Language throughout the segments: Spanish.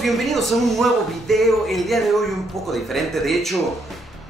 bienvenidos a un nuevo video. El día de hoy un poco diferente, de hecho,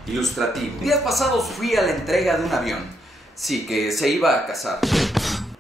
ilustrativo. Días pasados fui a la entrega de un avión. Sí, que se iba a casar.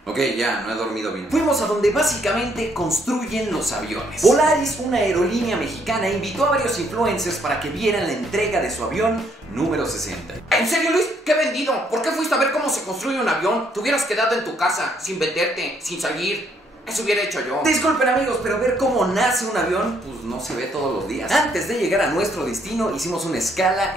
Ok, ya, no he dormido bien. Fuimos a donde básicamente construyen los aviones. Volaris, una aerolínea mexicana, invitó a varios influencers para que vieran la entrega de su avión número 60. ¿En serio, Luis? ¡Qué vendido! ¿Por qué fuiste a ver cómo se construye un avión? Te hubieras quedado en tu casa, sin venderte, sin salir. Eso hubiera hecho yo. Disculpen amigos, pero ver cómo nace un avión, pues no se ve todos los días. Antes de llegar a nuestro destino, hicimos una escala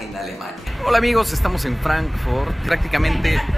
en Alemania. Hola amigos, estamos en Frankfurt, prácticamente...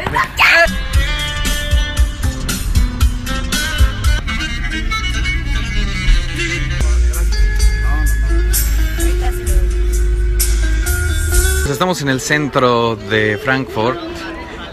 Estamos en el centro de Frankfurt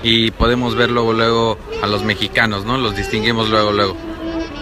y podemos ver luego luego a los mexicanos, ¿no? Los distinguimos luego luego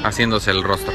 haciéndose el rostro.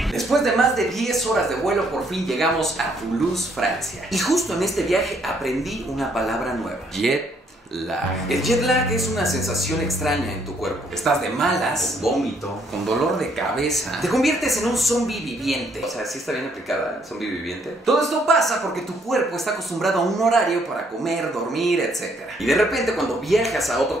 Después de más de 10 horas de vuelo, por fin llegamos a Toulouse, Francia. Y justo en este viaje aprendí una palabra nueva. Jet lag. El jet lag es una sensación extraña en tu cuerpo. Estás de malas, con vómito, con dolor de cabeza. Te conviertes en un zombie viviente. O sea, sí está bien aplicada, zombie viviente. Todo esto pasa porque tu cuerpo está acostumbrado a un horario para comer, dormir, etc. Y de repente cuando viajas a otro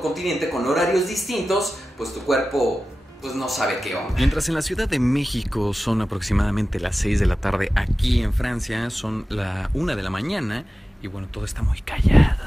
continente con horarios distintos, pues tu cuerpo pues no sabe qué onda. Mientras en la Ciudad de México son aproximadamente las 6 de la tarde, aquí en Francia son la 1 de la mañana y bueno, todo está muy callado.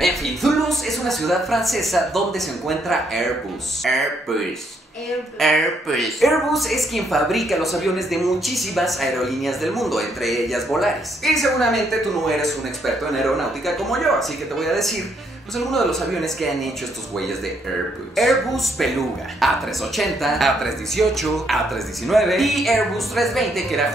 En fin, Toulouse es una ciudad francesa donde se encuentra Airbus. Airbus. Airbus. Airbus. Airbus es quien fabrica los aviones de muchísimas aerolíneas del mundo, entre ellas Volaris. Y seguramente tú no eres un experto en aeronáutica como yo, así que te voy a decir pues algunos de los aviones que han hecho estos güeyes de Airbus. Airbus Beluga, A380, A318, A319 y Airbus 320 que era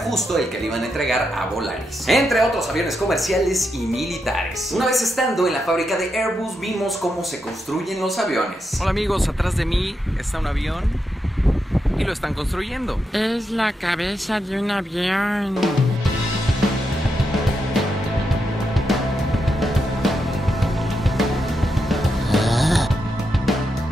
justo el que le iban a entregar a Volaris. Entre otros aviones comerciales y militares. Una vez estando en la fábrica de Airbus vimos cómo se construyen los aviones. Hola amigos, atrás de mí está un avión y lo están construyendo. Es la cabeza de un avión.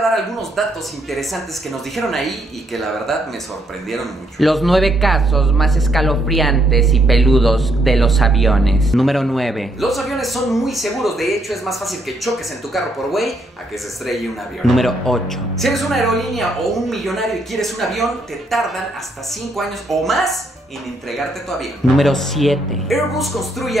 A dar algunos datos interesantes que nos dijeron ahí y que la verdad me sorprendieron mucho. Los nueve casos más escalofriantes y peludos de los aviones. Número 9. Los aviones son muy seguros, de hecho es más fácil que choques en tu carro por güey a que se estrelle un avión. Número 8. Si eres una aerolínea o un millonario y quieres un avión, te tardan hasta 5 años o más en entregarte tu avión. Número 7. Airbus construye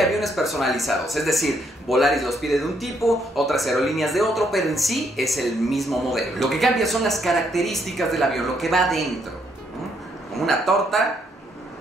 aviones personalizados, es decir, Volaris los pide de un tipo, otras aerolíneas de otro, pero en sí es el mismo modelo. Lo que cambia son las características del avión, lo que va dentro. ¿no? Como una torta,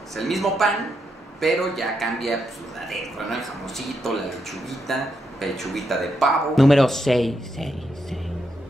es el mismo pan, pero ya cambia pues, lo de adentro, ¿no? El jamoncito, la lechuguita, pechuguita de pavo. Número 6. 6. 6.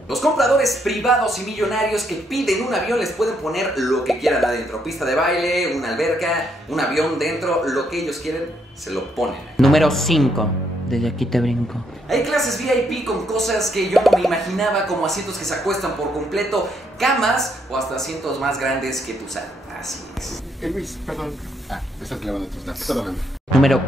Los compradores privados y millonarios que piden un avión les pueden poner lo que quieran adentro. Pista de baile, una alberca, un avión dentro, lo que ellos quieren, se lo ponen. Número 5. Desde aquí te brinco. Hay clases VIP con cosas que yo no me imaginaba, como asientos que se acuestan por completo, camas o hasta asientos más grandes que tu sala. Así es. Eh, Luis, perdón. Ah, me estás clavando tus datos. Perdóname. Número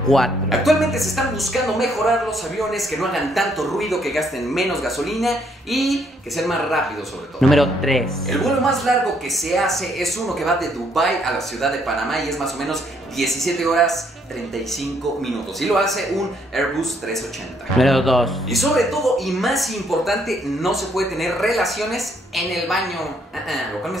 4. Actualmente se están buscando mejorar los aviones que no hagan tanto ruido, que gasten menos gasolina y que sean más rápidos sobre todo. Número 3. El vuelo más largo que se hace es uno que va de Dubai a la ciudad de Panamá y es más o menos 17 horas 35 minutos. Y lo hace un Airbus 380. Número 2. Y sobre todo, y más importante, no se puede tener relaciones en el baño. Ah, ah, lo cual me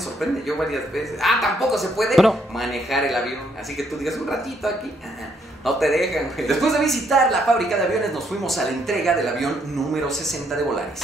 sorprende yo varias veces. Ah, tampoco se puede Pero- manejar el avión. Así que tú digas un ratito aquí. Ah, no te dejan, güey. Después de visitar la fábrica de aviones, nos fuimos a la entrega del avión número 60 de Volaris.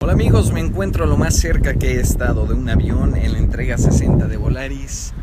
Hola amigos, me encuentro lo más cerca que he estado de un avión en la entrega 60 de Volaris.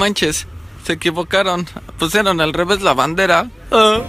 Manches, se equivocaron. Pusieron al revés la bandera. Ah.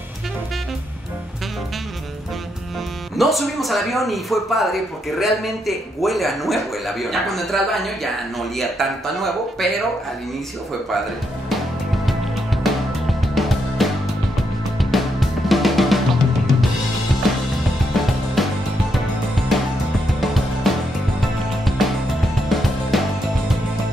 Nos subimos al avión y fue padre porque realmente huele a nuevo el avión. Ya cuando entré al baño ya no olía tanto a nuevo, pero al inicio fue padre.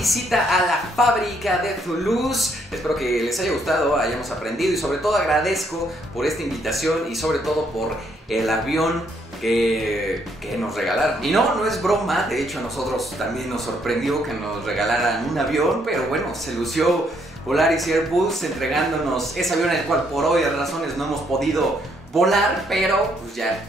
Visita a la fábrica de Toulouse. Espero que les haya gustado, hayamos aprendido y sobre todo agradezco por esta invitación y sobre todo por el avión que, nos regalaron. Y no, no es broma, de hecho a nosotros también nos sorprendió que nos regalaran un avión, pero bueno, se lució Polaris Airbus entregándonos ese avión el cual por hoy razones no hemos podido volar, pero pues ya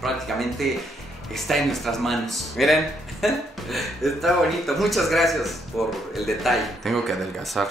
prácticamente está en nuestras manos. Miren, está bonito. Muchas gracias por el detalle. Tengo que adelgazar.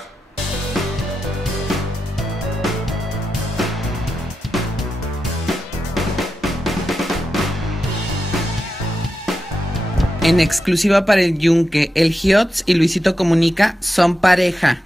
En exclusiva para el Yunque, el Giots y Luisito Comunica son pareja.